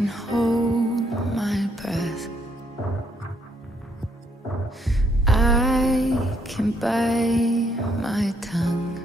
can hold my breath. I can bite my tongue.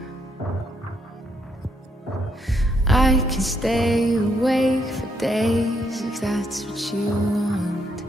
I can stay awake for days if that's what you want.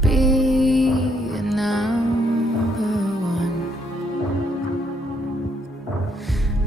Be a number one.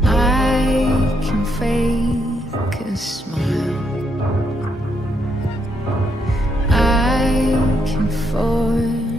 I can fake a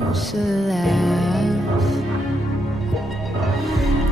a laugh.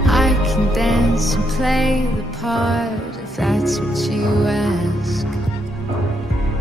I can dance and play the part if that's what you ask.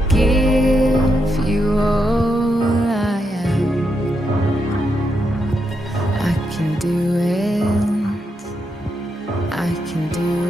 Give you all I am. I can do it. I can do it.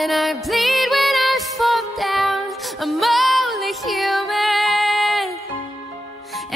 And I bleed when I fall down. I'm only human.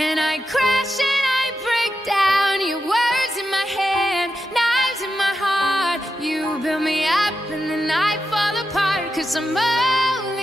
And I crash and I break down. Your words in my hand, knives in my heart. You build me up and then I fall apart. Cause I'm only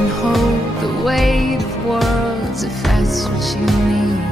can hold the weight of worlds if that's what you